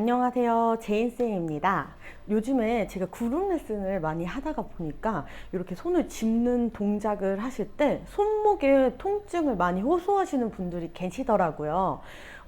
안녕하세요. 제인쌤입니다. 요즘에 제가 그룹 레슨을 많이 하다가 보니까 이렇게 손을 짚는 동작을 하실 때 손목에 통증을 많이 호소하시는 분들이 계시더라고요.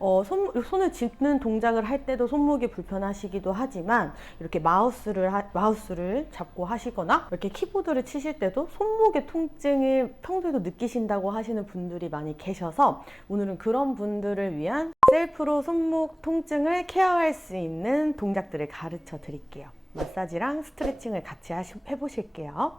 어, 손, 손을 짚는 동작을 할 때도 손목이 불편하시기도 하지만 이렇게 마우스를, 하- 마우스를 잡고 하시거나 이렇게 키보드를 치실 때도 손목의 통증을 평소에도 느끼신다고 하시는 분들이 많이 계셔서 오늘은 그런 분들을 위한 셀프로 손목 통증을 케어할 수 있는 동작들을 가르쳐 드릴게요. 마사지랑 스트레칭을 같이 하시, 해보실게요.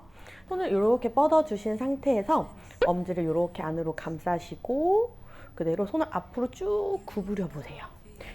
손을 이렇게 뻗어주신 상태에서 엄지를 이렇게 안으로 감싸시고 그대로 손을 앞으로 쭉 구부려 보세요.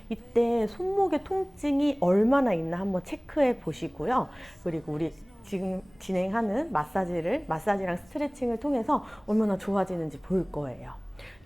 이때 손목의 통증이 얼마나 있나 한번 체크해 보시고요. 그리고 우리 지금 진행하는 마사지를 마사지랑 스트레칭을 통해서 얼마나 좋아지는지 볼 거예요.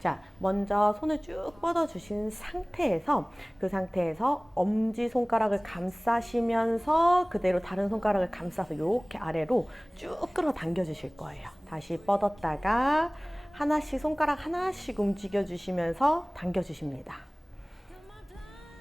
자, 먼저 손을 쭉 뻗어 주신 상태에서 그 상태에서 엄지 손가락을 감싸시면서 그대로 다른 손가락을 감싸서 이렇게 아래로 쭉 끌어당겨 주실 거예요. 다시 뻗었다가 하나씩 손가락 하나씩 움직여 주시면서 당겨 주십니다.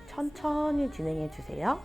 천천히 진행해 주세요.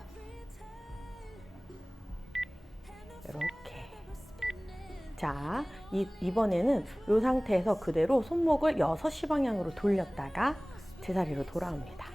자, 이, 이번에는 이 상태에서 그대로 손목을 6시 방향으로 돌렸다가 제자리로 돌아옵니다.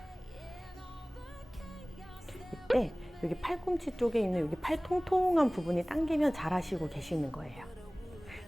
이때 여기 팔꿈치 쪽에 있는 여기 팔 통통한 부분이 당기면 잘 하시고 계시는 거예요.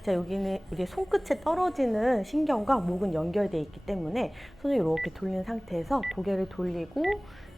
자, 여기는 우리 손끝에 떨어지는 신경과 목은 연결되어 있기 때문에 손을 이렇게 돌린 상태에서 고개를 돌리고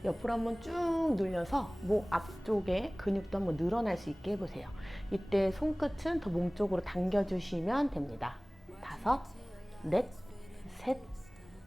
옆으로 한번 쭉 늘려서 목 앞쪽에 근육도 한번 늘어날 수 있게 해보세요. 이때 손끝은 더 몸 쪽으로 당겨주시면 됩니다. 다섯, 넷, 셋,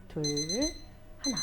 둘, 하나.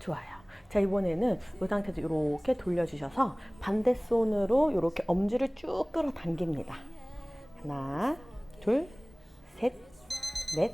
좋아요. 자, 이번에는 이 상태에서 이렇게 돌려주셔서 반대 손으로 이렇게 엄지를 쭉 끌어당깁니다. 하나, 둘, 셋, 넷,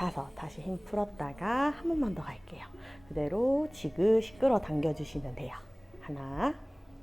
다섯. 다시 힘 풀었다가 한 번만 더 갈게요. 그대로 지그시 끌어 당겨 주시면 돼요. 하나,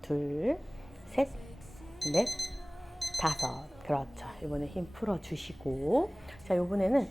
둘, 셋, 넷, 다섯. 그렇죠. 이번에 힘 풀어 주시고. 자, 이번에는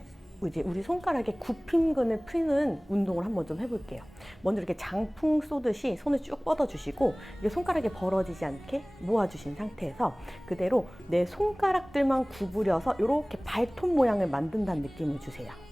이제 우리 손가락에 굽힘근을 푸는 운동을 한번 좀 해볼게요. 먼저 이렇게 장풍 쏘듯이 손을 쭉 뻗어주시고 이게 손가락이 벌어지지 않게 모아주신 상태에서 그대로 내 손가락들만 구부려서 이렇게 발톱 모양을 만든다는 느낌을 주세요.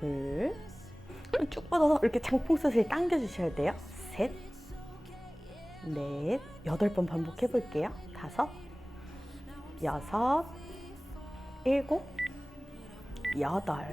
둘, 쭉 뻗어서 이렇게 장풍 쏘듯이 당겨주셔야 돼요. 셋, 넷, 여덟 번 반복해 볼게요. 다섯, 여섯, 일곱, 여덟.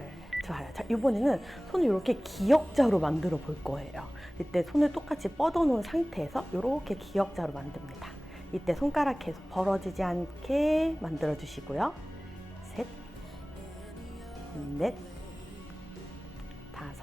좋아요. 자, 이번에는 손을 이렇게 기역자로 만들어 볼 거예요. 이때 손을 똑같이 뻗어 놓은 상태에서 이렇게 기역자로 만듭니다. 이때 손가락 계속 벌어지지 않게 만들어 주시고요. 셋, 넷,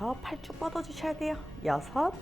다섯, 팔쭉 뻗어 주셔야 돼요. 여섯,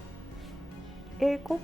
일곱,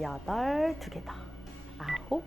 여덟, 두 개 더. 아홉,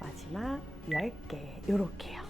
마지막 열 개. 요렇게요.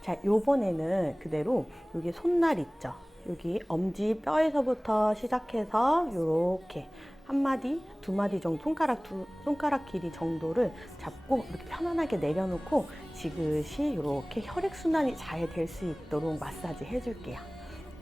자, 요번에는 그대로 여기 손날 있죠? 여기 엄지 뼈에서부터 시작해서 요렇게 한 마디, 두 마디 정도 손가락 두 손가락 길이 정도를 잡고 이렇게 편안하게 내려놓고 지그시 이렇게 혈액 순환이 잘 될 수 있도록 마사지 해줄게요.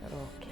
이렇게.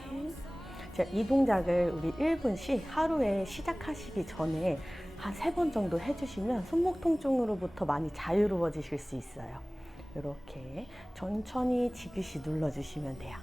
자, 이 동작을 우리 1분씩 하루에 시작하시기 전에 한 세 번 정도 해주시면 손목 통증으로부터 많이 자유로워지실 수 있어요. 이렇게 천천히 지그시 눌러주시면 돼요.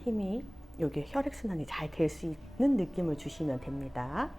힘이 여기 혈액순환이 잘 될 수 있는 느낌을 주시면 됩니다.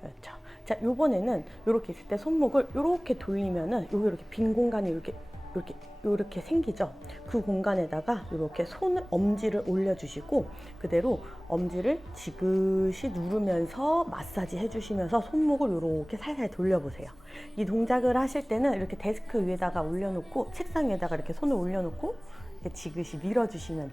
그렇죠. 자, 요번에는 이렇게 있을 때 손목을 이렇게 돌리면은 여기 이렇게 빈 공간이 이렇게 이렇게 이렇게 생기죠. 그 공간에다가 이렇게 손을 엄지를 올려주시고 그대로 엄지를 지그시 누르면서 마사지 해주시면서 손목을 이렇게 살살 돌려보세요. 이 동작을 하실 때는 이렇게 데스크 위에다가 올려놓고 책상 위에다가 이렇게 손을 올려놓고 이렇게 지그시 밀어주시면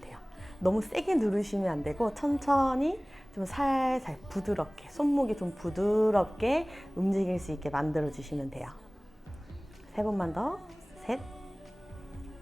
돼요. 너무 세게 누르시면 안 되고 천천히 좀 살살 부드럽게 손목이 좀 부드럽게 움직일 수 있게 만들어 주시면 돼요. 세 번만 더. 셋,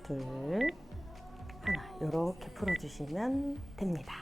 둘, 하나. 이렇게 풀어주시면 됩니다.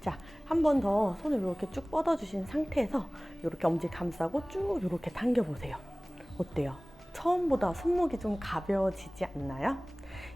자, 한 번 더 손을 이렇게 쭉 뻗어주신 상태에서 이렇게 엄지 감싸고 쭉 이렇게 당겨보세요. 어때요? 처음보다 손목이 좀 가벼워지지 않나요?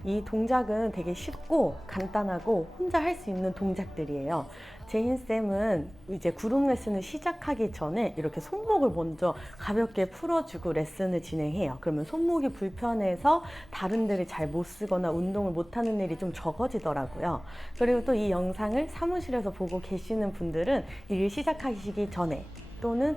이 동작은 되게 쉽고 간단하고 혼자 할 수 있는 동작들이에요. 제인쌤은 이제 그룹 레슨을 시작하기 전에 이렇게 손목을 먼저 가볍게 풀어주고 레슨을 진행해요. 그러면 손목이 불편해서 다른 데를 잘 못 쓰거나 운동을 못하는 일이 좀 적어지더라고요. 그리고 또 이 영상을 사무실에서 보고 계시는 분들은 일 시작하시기 전에 또는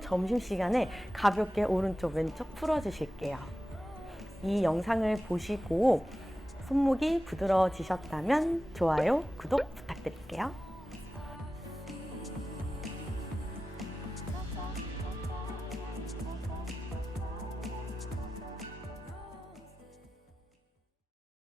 점심시간에 가볍게 오른쪽 왼쪽 풀어주실게요. 이 영상을 보시고 손목이 부드러워지셨다면 좋아요, 구독 부탁드릴게요.